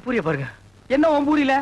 பூரிய பாருங்க. என்ன உன் பூரியில?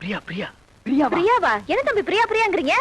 பிரியா பிரியா. பிரியா பிரியாவா? என்ன தம்பி பிரியா பிரியாங்கிறீங்க?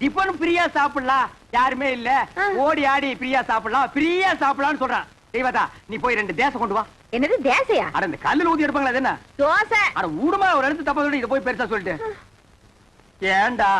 டிஃபன் பிரியா சாப்பிடலாம் யாருமே இல்ல. ஓடி ஆடி பிரியா சாப்பிடலாம் பிரியா சாப்பிடலாம்னு சொல்றான். தெய்வதா நீ போய் ரெண்டு தேசம் கொண்டு வா. என்னது தேசையா? அட இந்த கல்லுல ஊத்தி எடுப்பாங்களா அது என்ன? தோசை. அட ஊடுமா ஒரு இடத்து தப்பா சொல்லி இதை போய் பெருசா சொல்லிட்டு. ஏன்டா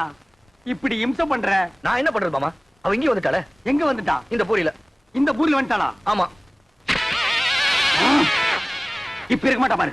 இப்படி இம்சம் பண்ற? நான் என்ன பண்றது மாமா? அவ இங்கே வந்துட்டாளே. எங்க வந்துட்டான் இந்த பூரியில. இந்த பூரில் வந்துட்டாளா? ஆமா. இப்ப இருக்க மாட்டா பாரு.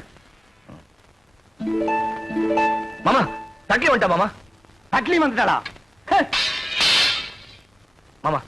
மாமா தட்டி வந்துட்டா மாமா? தட்லி வந்துட்டாளா மாமா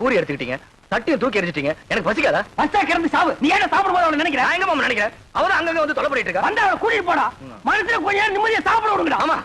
பூரி எடுத்துக்கிட்டீங்க தட்டியும் தூக்கி எரிஞ்சிட்டீங்க எனக்கு பசிக்காதா? பஸ்டா கிளம்பி சாவு. நீ ஏன் சாப்பிடும் போது அவளை நினைக்கிற? நான் எங்க மாமா நினைக்கிறேன்? அவன் அங்கங்க வந்து தொலை பண்ணிட்டு இருக்கா. வந்தா அவளை கூட்டிட்டு போடா. மனசுல கொஞ்ச நேரம் நிம்மதியா சாப்பிட விடுங்கடா. ஆமா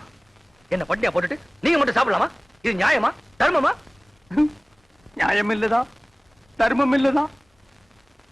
என்ன பட்டியா போட்டுட்டு? நீங்க மட்டும் சாப்பிடலாமா? இது நியாயமா? தர்மமா? நியாயம் இல்லதா தர்மம் இல்லதா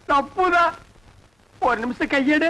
தப்புதா ஒரு நிமிஷம் கையேடு.